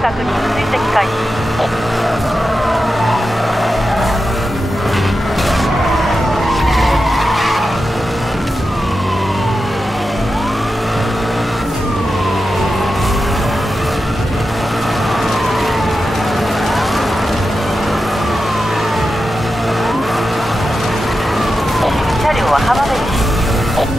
角に続いて機械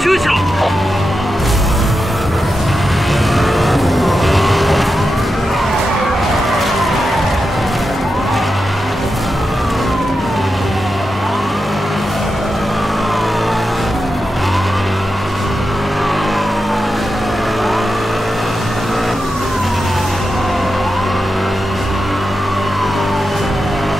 醒醒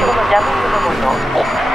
のジャグ